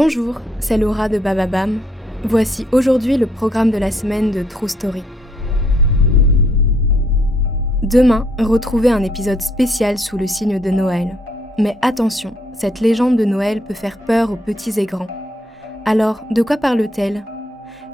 Bonjour, c'est Laura de Bababam. Voici aujourd'hui le programme de la semaine de True Story. Demain, retrouvez un épisode spécial sous le signe de Noël. Mais attention, cette légende de Noël peut faire peur aux petits et grands. Alors, de quoi parle-t-elle?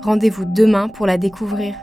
Rendez-vous demain pour la découvrir.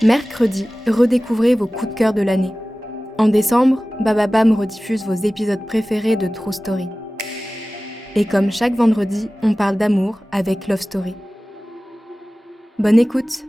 Mercredi, redécouvrez vos coups de cœur de l'année. En décembre, Bababam rediffuse vos épisodes préférés de True Story. Et comme chaque vendredi, on parle d'amour avec Love Story. Bonne écoute